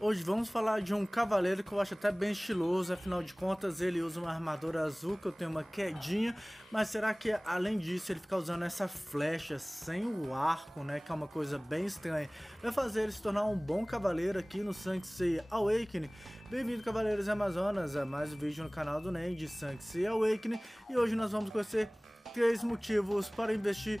Hoje vamos falar de um cavaleiro que eu acho até bem estiloso, afinal de contas ele usa uma armadura azul que eu tenho uma quedinha, mas será que além disso ele ficar usando essa flecha sem o arco, né, que é uma coisa bem estranha, vai fazer ele se tornar um bom cavaleiro aqui no Sanctuary Awakening? Bem-vindo Cavaleiros Amazonas a mais um vídeo no canal do NEM de Sanctuary Awakening e hoje nós vamos conhecer três motivos para investir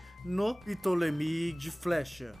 no Ptolemy de flecha.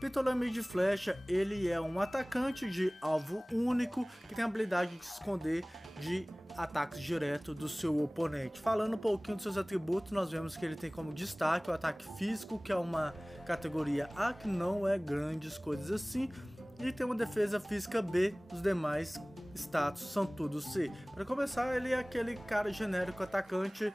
Ptolemy de Flecha, ele é um atacante de alvo único que tem a habilidade de se esconder de ataques direto do seu oponente. Falando um pouquinho dos seus atributos, nós vemos que ele tem como destaque o ataque físico, que é uma categoria A que não é grandes coisas assim, e tem uma defesa física B, os demais status são tudo C. Para começar, ele é aquele cara genérico atacante,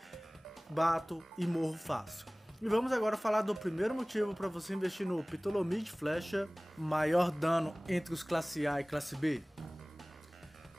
bato e morro fácil. E vamos agora falar do primeiro motivo para você investir no Ptolemy de flecha, maior dano entre os classe A e classe B.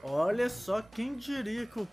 Olha só, quem diria que o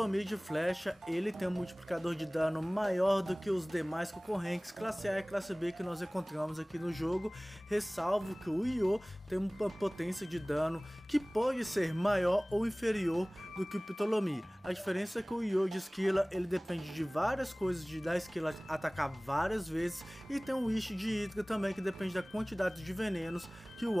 de flecha ele tem um multiplicador de dano maior do que os demais concorrentes classe A e classe B que nós encontramos aqui no jogo, ressalvo que o Io tem uma potência de dano que pode ser maior ou inferior do que o Ptolemy. A diferença é que o Io de Esquila ele depende de várias coisas, de da Esquila atacar várias vezes e tem o Wish de Hydra também que depende da quantidade de venenos que o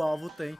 alvo tem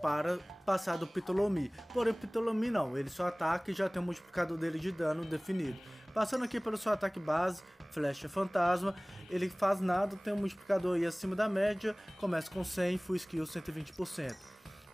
para passar do Ptolemy. Porém, Ptolemy não, ele só ataca e já tem o multiplicador dele de dano definido. Passando aqui pelo seu ataque base, flecha fantasma, ele faz nada, tem um multiplicador aí acima da média, começa com 100, full skill 120%.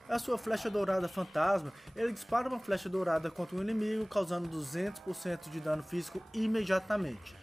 A sua flecha dourada fantasma, ele dispara uma flecha dourada contra um inimigo, causando 200% de dano físico imediatamente.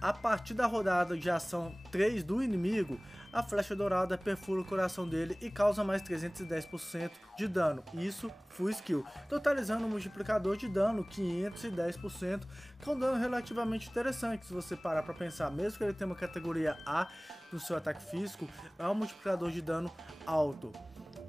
A partir da rodada de ação 3 do inimigo, a flecha dourada perfura o coração dele e causa mais 310% de dano, isso full skill, totalizando um multiplicador de dano 510%, que é um dano relativamente interessante se você parar para pensar, mesmo que ele tenha uma categoria A no seu ataque físico, é um multiplicador de dano alto.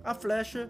A flecha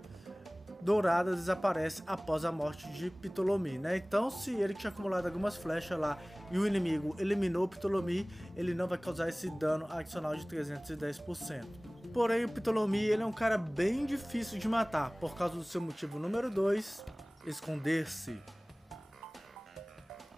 dourada desaparece após a morte de Ptolemy, né? Então, se ele tinha acumulado algumas flechas lá e o inimigo eliminou Ptolemy, ele não vai causar esse dano adicional de 310%. Porém, o Ptolemy ele é um cara bem difícil de matar, por causa do seu motivo número 2, esconder-se.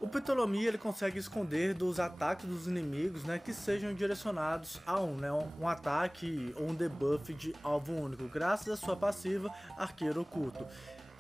O Ptolemy ele consegue esconder dos ataques dos inimigos, né, que sejam direcionados a um, né, um ataque ou um debuff de alvo único, graças à sua passiva Arqueiro Oculto.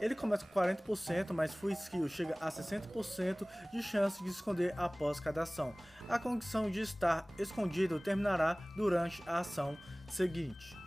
Ele começa com 40%, mas full skill chega a 60% de chance de esconder após cada ação. A condição de estar escondido terminará durante a ação seguinte.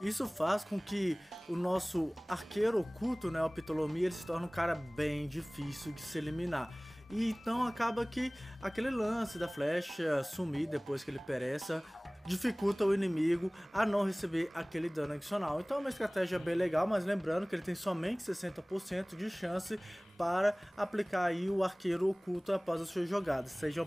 Isso faz com que o nosso arqueiro oculto, né, o Ptolemy, ele se torne um cara bem difícil de se eliminar. E então acaba que aquele lance da flecha sumir depois que ele pereça dificulta o inimigo a não receber aquele dano adicional. Então é uma estratégia bem legal, mas lembrando que ele tem somente 60% de chance para aplicar aí o arqueiro oculto após as suas jogadas. Seja um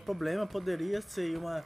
problema, poderia ser uma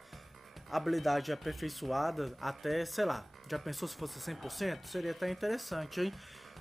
habilidade aperfeiçoada até, sei lá, já pensou se fosse 100%? Seria até interessante, hein?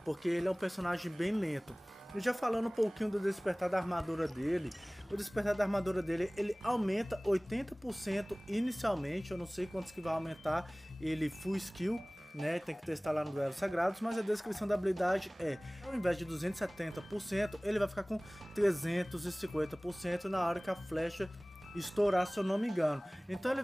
Porque ele é um personagem bem lento. E já falando um pouquinho do despertar da armadura dele, o despertar da armadura dele, ele aumenta 80% inicialmente, eu não sei quantos que vai aumentar ele full skill, né, tem que testar lá no Duelo Sagrados, mas a descrição da habilidade é, ao invés de 270%, ele vai ficar com 350% na hora que a flecha estourar, se eu não me engano. Então ele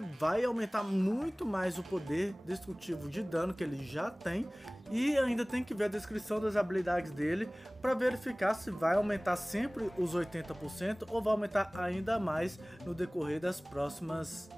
vai aumentar muito mais o poder destrutivo de dano que ele já tem e ainda tem que ver a descrição das habilidades dele para verificar se vai aumentar sempre os 80% ou vai aumentar ainda mais no decorrer das próximas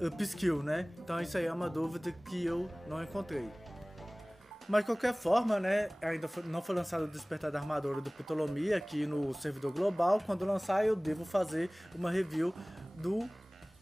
up skill, né? Então isso aí é uma dúvida que eu não encontrei. Mas de qualquer forma, né, ainda não foi lançado o Despertar da Armadura do Ptolemy aqui no servidor global. Quando lançar, eu devo fazer uma review do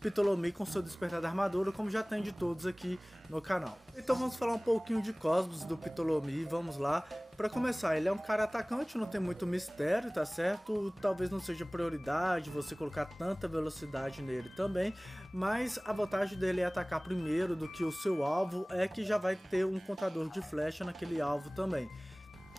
Ptolemy com seu despertar da armadura, como já tem de todos aqui no canal. Então vamos falar um pouquinho de Cosmos do Ptolemy, vamos lá. Para começar, ele é um cara atacante, não tem muito mistério, tá certo? Talvez não seja prioridade você colocar tanta velocidade nele também, mas a vantagem dele é atacar primeiro do que o seu alvo, é que já vai ter um contador de flecha naquele alvo também.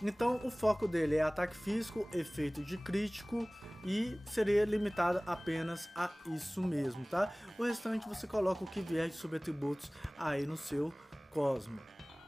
Então o foco dele é ataque físico, efeito de crítico e seria limitado apenas a isso mesmo, tá? O restante você coloca o que vier de subatributos aí no seu Cosmo.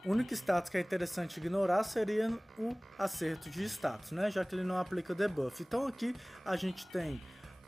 O único status que é interessante ignorar seria o acerto de status, né? Já que ele não aplica debuff. Então aqui a gente tem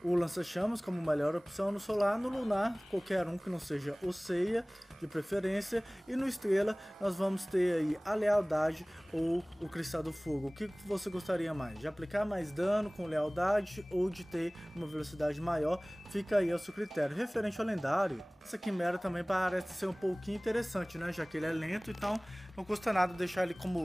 o lança-chamas como melhor opção no solar, no lunar, qualquer um que não seja o ceia, de preferência, e no estrela nós vamos ter aí a lealdade ou o cristal do fogo. O que você gostaria mais? De aplicar mais dano com lealdade ou de ter uma velocidade maior? Fica aí ao seu critério. Referente ao lendário, essa quimera também parece ser um pouquinho interessante, né? Já que ele é lento, então não custa nada deixar ele como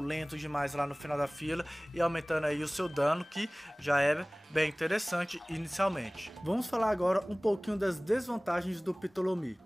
lento demais lá no final da fila e aumentando aí o seu dano, que já é bem interessante inicialmente. Vamos falar agora um pouquinho das desvantagens do Ptolemy.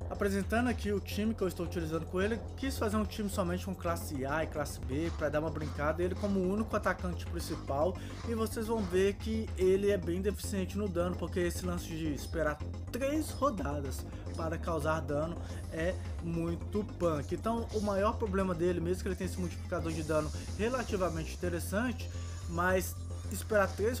Apresentando aqui o time que eu estou utilizando com ele, quis fazer um time somente com classe A e classe B para dar uma brincada, ele como único atacante principal e vocês vão ver que ele é bem deficiente no dano, porque esse lance de esperar três rodadas para causar dano é muito punk. Então o maior problema dele, mesmo que ele tenha esse multiplicador de dano relativamente interessante, mas esperar três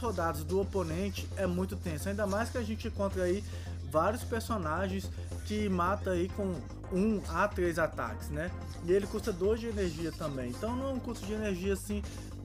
rodadas do oponente é muito tenso, ainda mais que a gente encontra aí vários personagens que mata aí com um a três ataques, né? E ele custa 2 de energia também. Então não é um custo de energia assim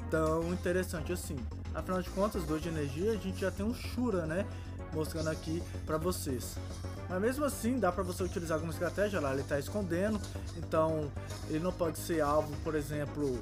tão interessante assim. Afinal de contas, 2 de energia, a gente já tem um Shura, né? Mostrando aqui para vocês. Mas mesmo assim, dá para você utilizar alguma estratégia lá, ele tá escondendo, então ele não pode ser alvo, por exemplo,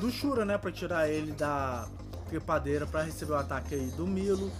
do Shura, né, para tirar ele da trepadeira para receber o ataque aí do Milo,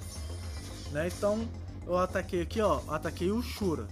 né? Então, eu ataquei aqui, ó, ataquei o Shura.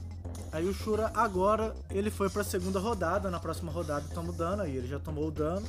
Aí o Shura agora ele foi para a segunda rodada, na próxima rodada estamos dando, aí ele já tomou o dano.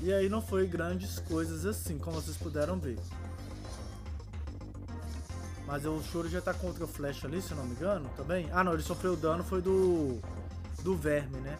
E aí não foi grandes coisas assim, como vocês puderam ver. Mas o Shura já tá contra o Flash ali, se não me engano, também. Ah não, ele sofreu dano, foi do do verme, né?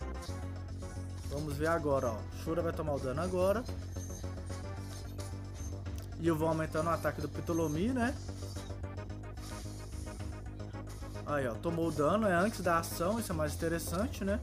Vamos ver agora, ó. Shura vai tomar o dano agora. E eu vou aumentando o ataque do Ptolemy, né? Aí, ó, tomou dano, é antes da ação, isso é mais interessante, né?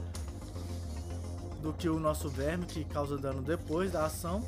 Do que o nosso verme, que causa dano depois da ação.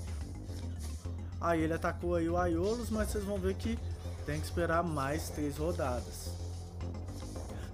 Aí ele atacou aí o Aiolos, mas vocês vão ver que tem que esperar mais três rodadas.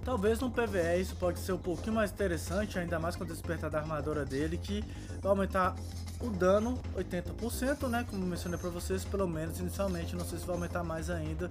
Talvez no PvE isso pode ser um pouquinho mais interessante, ainda mais com o despertar da armadura dele, que vai aumentar o dano 80%, né? Como mencionei pra vocês, pelo menos inicialmente, não sei se vai aumentar mais ainda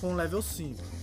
com level 5.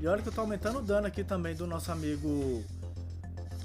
E olha que eu tô aumentando o dano aqui também do nosso amigo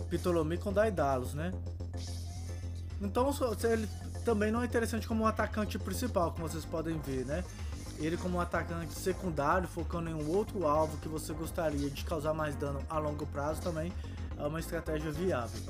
Ptolemy com Daedalus, né? Então ele também não é interessante como um atacante principal, como vocês podem ver, né? Ele como um atacante secundário, focando em um outro alvo que você gostaria de causar mais dano a longo prazo também é uma estratégia viável.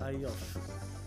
Aí, ó,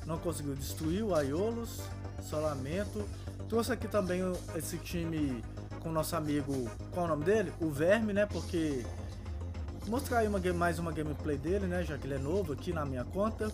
não conseguiu destruir o Aiolos, só lamento. Trouxe aqui também esse time com o nosso amigo, qual o nome dele? O Verme, né? Porque mostrar aí uma, mais uma gameplay dele, né? Já que ele é novo aqui na minha conta.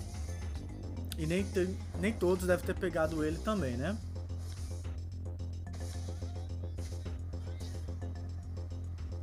E nem, tem, nem todos devem ter pegado ele também, né?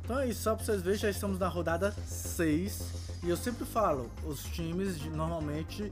Então é isso, só pra vocês verem, já estamos na rodada 6. E eu sempre falo, os times normalmente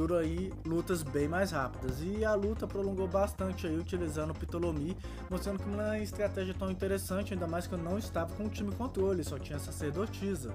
duram aí lutas bem mais rápidas. E a luta prolongou bastante aí utilizando o Ptolemy, mostrando que uma estratégia tão interessante, ainda mais que eu não estava com o time controle, só tinha sacerdotisa.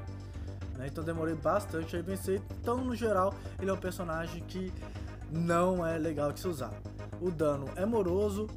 Né? Então demorei bastante aí vencer. Então, no geral, ele é um personagem que não é legal de se usar. O dano é moroso,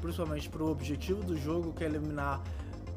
principalmente para o objetivo do jogo, que é eliminar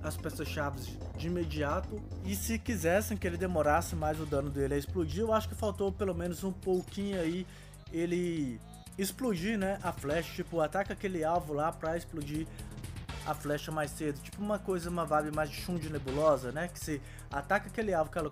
as peças-chave de imediato. E se quisessem que ele demorasse mais o dano dele a explodir, eu acho que faltou pelo menos um pouquinho aí ele explodir, né, a flecha, tipo, ataca aquele alvo lá pra explodir a flecha mais cedo, tipo uma coisa, uma vibe mais de chum de nebulosa, né, que se ataca aquele alvo que, ela,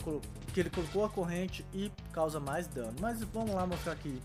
que ele colocou a corrente e causa mais dano. Mas vamos lá mostrar aqui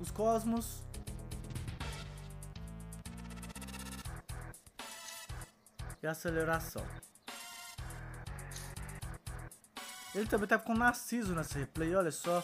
os cosmos, e aceleração. Ele também tá com Narciso nessa replay, olha só.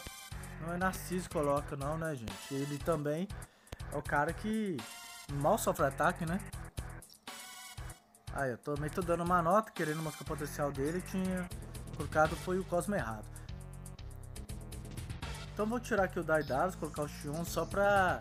Não é Narciso coloca não, né, gente? Ele também é o cara que mal sofre ataque, né? Aí, eu também tô dando uma nota, querendo mostrar o potencial dele. Tinha colocado foi o Cosmo errado. Então vou tirar aqui o Daidalos, colocar o Xion só pra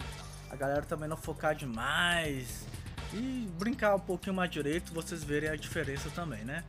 a galera também não focar demais e brincar um pouquinho mais direito, vocês verem a diferença também, né?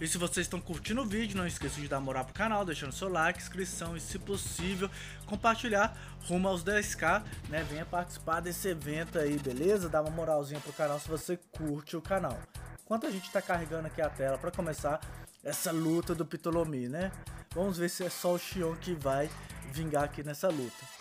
E se vocês estão curtindo o vídeo, não esqueçam de dar moral pro canal, deixando seu like, inscrição e se possível, compartilhar rumo aos 10k, né? Venha participar desse evento aí, beleza? Dá uma moralzinha pro canal se você curte o canal. Enquanto a gente tá carregando aqui a tela para começar essa luta do Ptolemy, né? Vamos ver se é só o Xion que vai vingar aqui nessa luta.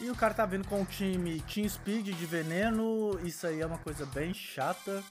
E o cara tá vindo com o time Team Speed de veneno, isso aí é uma coisa bem chata.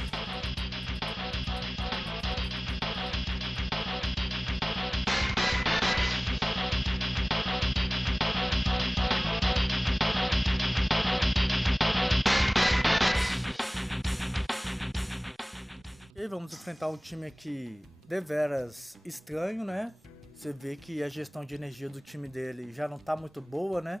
E vamos enfrentar um time aqui deveras estranho, né? Você vê que a gestão de energia do time dele já não tá muito boa, né?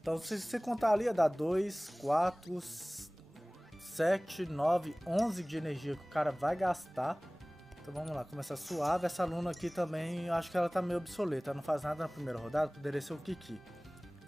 Então se você contar ali, dá 2, 4, 7, 9, 11 de energia que o cara vai gastar. Então vamos lá, começar suave. Essa aluna aqui também, acho que ela tá meio obsoleta, não faz nada na primeira rodada, poderia ser o Kiki.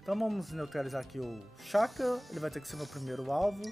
Então vamos neutralizar aqui o Shaka, ele vai ter que ser meu primeiro alvo.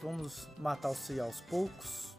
Vamos matar o Sei aos poucos.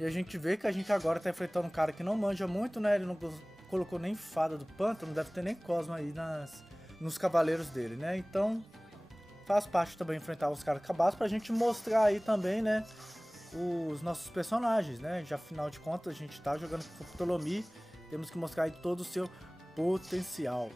E a gente vê que a gente agora tá enfrentando um cara que não manja muito, né? Ele não colocou nem fada do pântano, deve ter nem Cosmo aí nas, nos cavaleiros dele, né? Então faz parte também enfrentar os caras cabaços pra gente mostrar aí também, né? Os nossos personagens, né? Já afinal de contas a gente tá jogando com o temos que mostrar aí todo o seu potencial.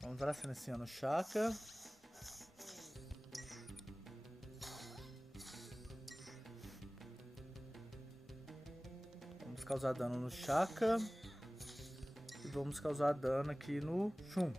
Vamos lá silenciando o Chaka. Causar dano no Chaka. E vamos causar dano aqui no Shun.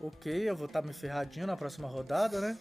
Ok, eu vou estar tá me ferradinho na próxima rodada, né?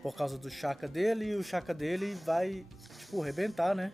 por causa do Chaka dele e o Chaka dele vai, tipo, arrebentar, né?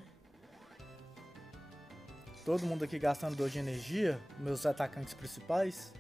Todo mundo aqui gastando 2 de energia, meus atacantes principais.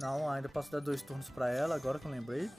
Não, ainda posso dar dois turnos pra ela, agora que eu lembrei.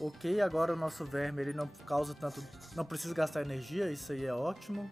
Ok, agora o nosso verme ele não causa tanto, não precisa gastar energia, isso aí é ótimo.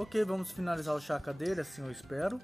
Ok, vamos finalizar o chakra dele, assim eu espero.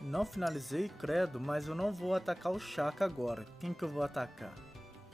Não finalizei, credo, mas eu não vou atacar o Shaka agora. Quem que eu vou atacar?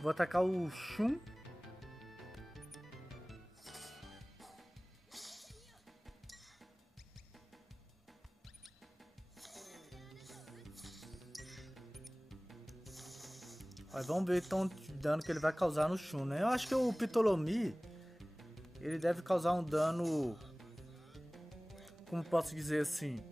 Vou atacar o Shun. Mas vamos ver então o dano que ele vai causar no Shun, né? Eu acho que o Ptolemy, ele deve causar um dano... Como posso dizer assim...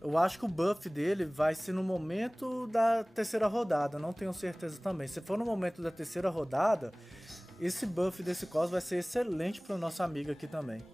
Eu acho que o buff dele vai ser no momento da terceira rodada, não tenho certeza também. Se for no momento da terceira rodada, esse buff desse cos vai ser excelente para o nosso amigo aqui também.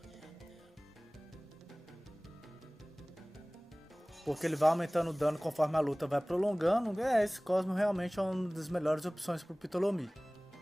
Porque ele vai aumentando o dano conforme a luta vai prolongando. É, esse Cosmo realmente é uma das melhores opções para o Ptolemy.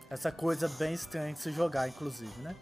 Essa coisa bem estranha de se jogar, inclusive, né?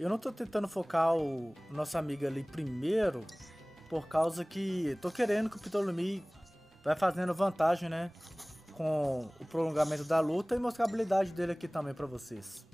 Eu não tô tentando focar o nosso amigo ali primeiro, por causa que tô querendo que o Ptolemy vai fazendo vantagem, né? Com o prolongamento da luta e mostrar a habilidade dele aqui também pra vocês.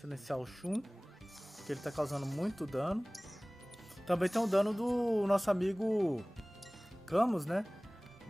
Silenciar o Shun, que ele tá causando muito dano. Também tem o dano do nosso amigo Camus, né?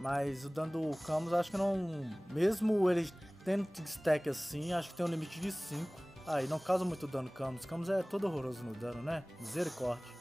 Mas o dano do Camus, acho que não... Mesmo ele tendo stack assim, acho que tem um limite de 5. Ah, e não causa muito dano Camus. Camus é todo horroroso no dano, né? Misericórdia.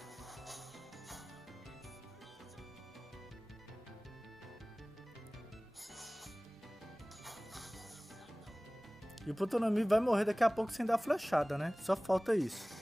E o Putonami vai morrer daqui a pouco sem dar flechada, né? Só falta isso.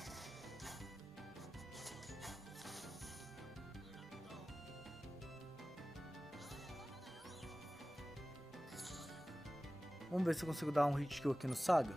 Vamos ver se eu consigo dar um hit kill aqui no Saga.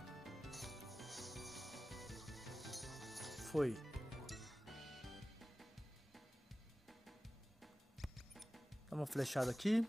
Foi. Dá uma flechada aqui.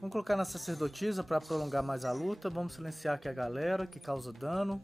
Vamos colocar na sacerdotisa para prolongar mais a luta. Vamos silenciar aqui a galera que causa dano.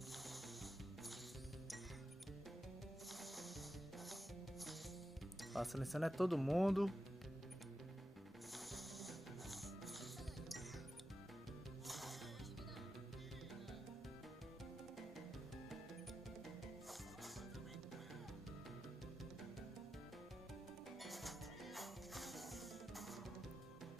Tá silenciando é todo mundo.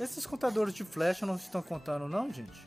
Esses contadores de flecha não estão contando não, gente?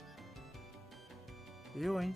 Eu, hein?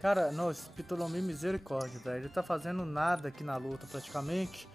Cara, não, esse Ptolomeu misericórdia, velho. Ele tá fazendo nada aqui na luta, praticamente.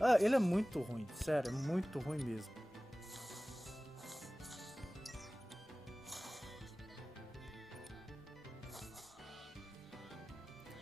Ah, ele é muito ruim, sério, é muito ruim mesmo.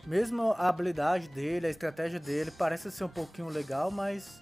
Mesmo a habilidade dele, a estratégia dele, parece ser um pouquinho legal, mas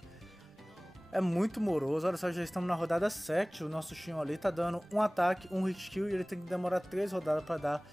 é muito moroso. Olha só, já estamos na rodada 7. O nosso Xion ali tá dando um ataque, um hit kill e ele tem que demorar 3 rodadas para dar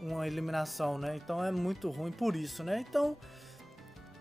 uma eliminação, né? Então é muito ruim por isso, né? Então,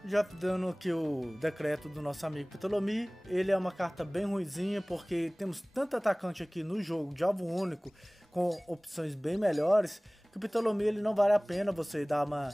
já dando aqui o decreto do nosso amigo Ptolemy, ele é uma carta bem ruizinha, porque temos tanto atacante aqui no jogo de alvo único, com opções bem melhores, que o Ptolemy ele não vale a pena você dar uma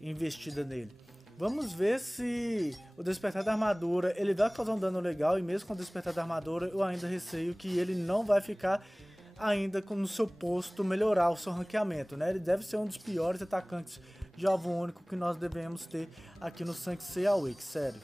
investida nele. Vamos ver se o Despertar da Armadura ele vai causar um dano legal, e mesmo com o Despertar da Armadura eu ainda receio que ele não vai ficar ainda no seu posto melhorar o seu ranqueamento, né? Ele deve ser um dos piores atacantes de alvo único que nós devemos ter aqui no Sanctuary Awake, sério.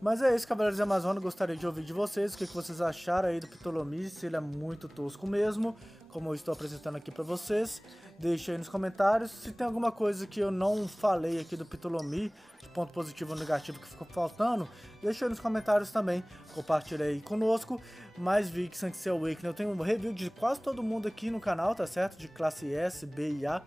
Mas é isso, Cavaleiros Amazonas, gostaria de ouvir de vocês, o que, vocês acharam aí do Ptolemy, se ele é muito tosco mesmo, como eu estou apresentando aqui para vocês. Deixe aí nos comentários. Se tem alguma coisa que eu não falei aqui do Ptolemy, de ponto positivo ou negativo que ficou faltando, deixe aí nos comentários também. Compartilhe aí conosco. Mais vi que Sanctuary Awakening. Eu tenho um review de quase todo mundo aqui no canal, tá certo? De classe S, B e A.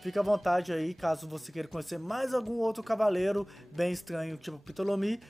Fica à vontade aí, caso você queira conhecer mais algum outro cavaleiro bem estranho, tipo Ptolemy.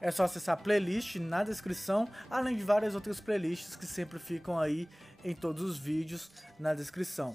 É só acessar a playlist na descrição, além de várias outras playlists que sempre ficam aí em todos os vídeos na descrição.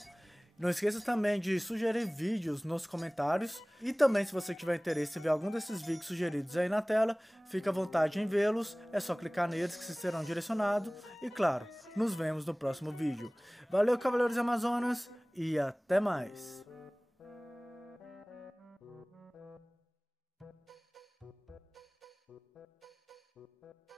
Não esqueça também de sugerir vídeos nos comentários e também se você tiver interesse em ver algum desses vídeos sugeridos aí na tela, fique à vontade em vê-los, é só clicar neles que serão direcionados e claro, nos vemos no próximo vídeo. Valeu Cavaleiros Amazonas e até mais!